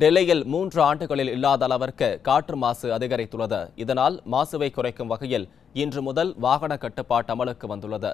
டெல்லியில் மூன்று ஆண்டுகளில் இல்லாத அளவிற்கு காற்று மாசு அதிகரித்துள்ளது. இதனால் மாசுவை குறைக்கும் வகையில் இன்று முதல் வாகன கட்டுப்பாட்டு அமலுக்கு வந்துள்ளது.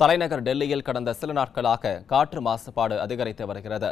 தலைநகர் டெல்லியில் கடந்த சில நாட்களாக காற்று மாசுபாடு அதிகரித்து வருகிறது.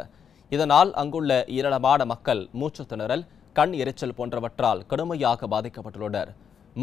இதனால் அங்குள்ள ஏராளமான மக்கள் மூச்சு திணறல் கண் எரிச்சல் போன்றவற்றால் கடுமையாக பாதிக்கப்பட்டுள்ளனர்.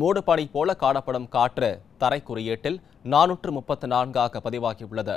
மூடுபனி போல காணப்படும் காற்று தரை குறியீட்டில் நானூற்று முப்பத்து நான்காக பதிவாகியுள்ளது.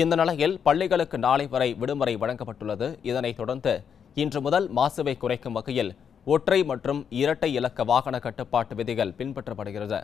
இந்த நிலையில் பள்ளிகளுக்கு நாளை வரை விடுமுறை வழங்கப்பட்டுள்ளது. இதனைத் தொடர்ந்து இன்று முதல் மாசுவை குறைக்கும் வகையில் ஒற்றை மற்றும் இரட்டை இலக்க வாகன கட்டுப்பாட்டு விதிகள் பின்பற்றப்படுகிறது.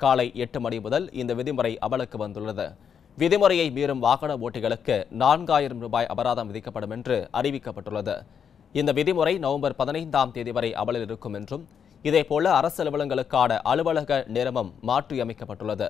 காலை எட்டு மணி முதல் இந்த விதிமுறை அமலுக்கு வந்துள்ளது. விதிமுறையை மீறும் வாகன ஓட்டிகளுக்கு நான்காயிரம் ரூபாய் அபராதம் விதிக்கப்படும் என்று அறிவிக்கப்பட்டுள்ளது. இந்த விதிமுறை நவம்பர் பதினைந்தாம் தேதி வரை அமலில் இருக்கும் என்றும் இதேபோல அரசு அலுவலங்களுக்கான அலுவலக நேரமும் மாற்றியமைக்கப்பட்டுள்ளது.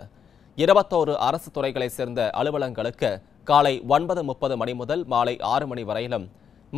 இருபத்தோரு அரசு துறைகளைச் சேர்ந்த அலுவலங்களுக்கு காலை ஒன்பது முப்பது மணி முதல் மாலை ஆறு மணி வரையிலும்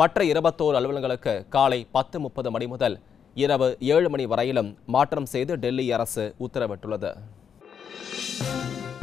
மற்ற இருபத்தோரு அலுவலகங்களுக்கு காலை பத்து முப்பது மணி முதல் இரவு ஏழு மணி வரையிலும் மாற்றம் செய்து டெல்லி அரசு உத்தரவிட்டுள்ளது.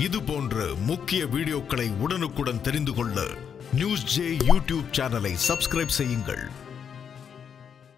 இது போன்ற முக்கிய வீடியோக்களை உடனுக்குடன் தெரிந்து கொள்ள நியூஸ் ஜே யூடியூப் சேனலை சப்ஸ்கிரைப் செய்யுங்கள்.